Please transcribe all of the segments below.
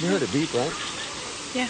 You heard it beep, right? Yeah.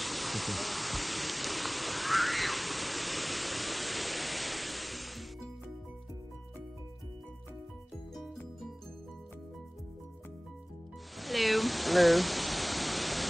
Hello. Hello.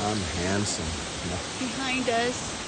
I'm handsome. No. Behind us.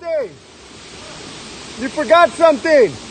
Hey, you forgot something.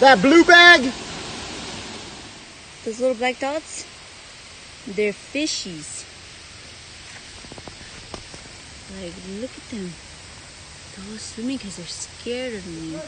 That blue bag? Those little black dots, they're fishies. Like, look at them. They're all swimming because they're scared of me.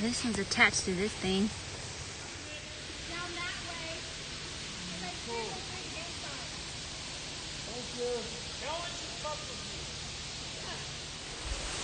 This one's attached to this thing.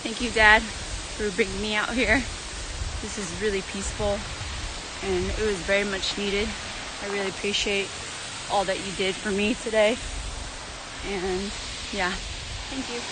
Thank you, Dad, for bringing me out here. This is really peaceful and it was very much needed. I really appreciate all that you did for me today. And yeah, thank you.